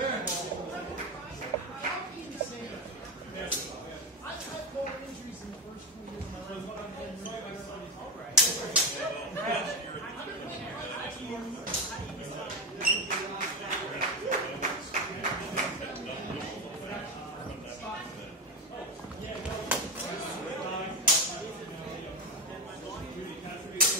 Amen.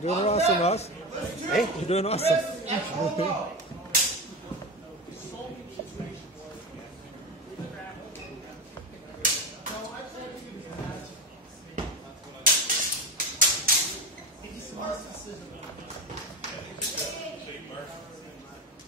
Doing awesome, Ross. Hey, you're doing awesome.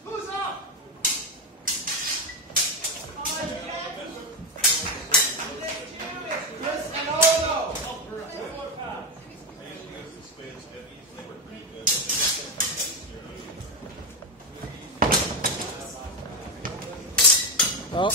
Who's up? Oh,